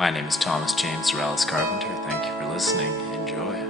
My name is Thomas James Arelis Carpenter. Thank you for listening. Enjoy.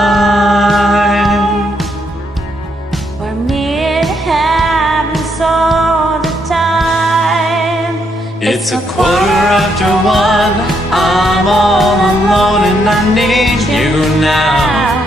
It's a quarter after one. I'm all alone and I need you now.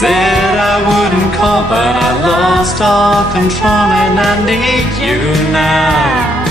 Said I wouldn't call, but I lost all control and I need you now.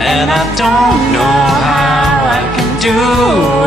And I don't know how I can do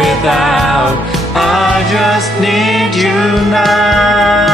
without. I just need you now.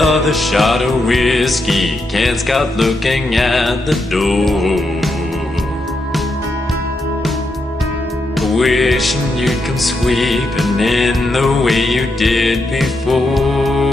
Another shot of whiskey, can't stop looking at the door. Wishing you'd come sweeping in the way you did before.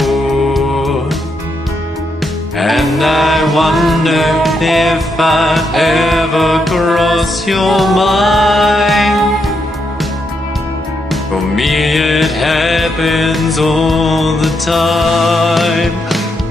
And I wonder if I ever cross your mind. For me, it happens all the time.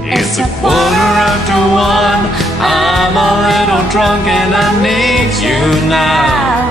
It's a quarter after one. I'm a little drunk and I need you now.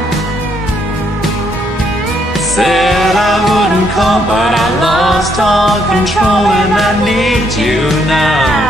Said I wouldn't call, but I lost all control and I need you now.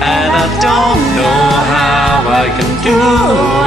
And I don't know how I can do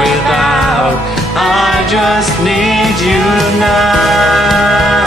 without. I just need you now.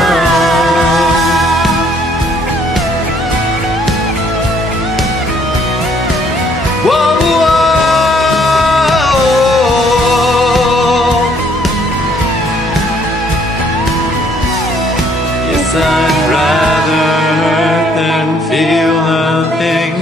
I'd rather hurt than feel nothing.